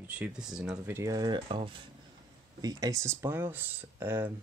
YouTube, this is another video of the Asus BIOS. Um,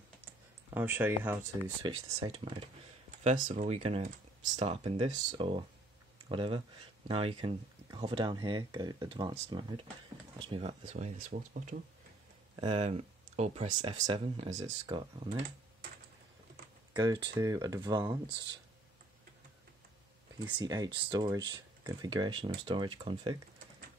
I'll show you how to switch the SATA mode. First of all, you're going to start up in this or whatever. Now you can hover down here, go advanced mode. Just move out this way, this water bottle. Um, or press F7 as it's got on there. Go to advanced PCH storage configuration or storage config.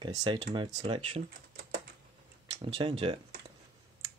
Go SATA mode selection and change it.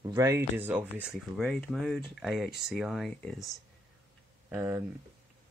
RAID is obviously for RAID mode, AHCI is um,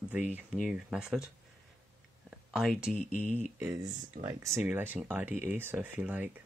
the new method. IDE is like simulating IDE, so if you like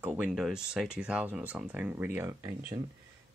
got Windows, say 2000 or something, really ancient,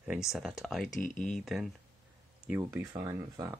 then you set that to IDE, then you will be fine with that.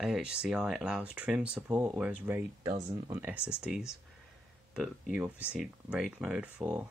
AHCI allows trim support, whereas RAID doesn't on SSDs but you obviously raid mode for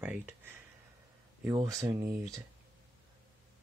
raid. You also need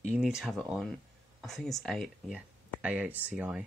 you need to have it on. I think it's a yeah AHCI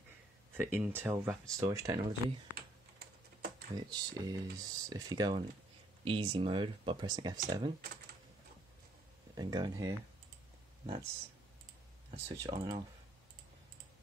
for Intel Rapid Storage Technology, which is if you go on easy mode by pressing F7 and go in here, that's that's switch it on and off.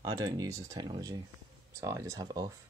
I don't use this technology, so I just have it off.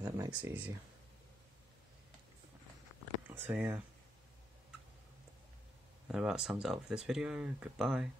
That makes it easier. So yeah, that about sums it up for this video. Goodbye.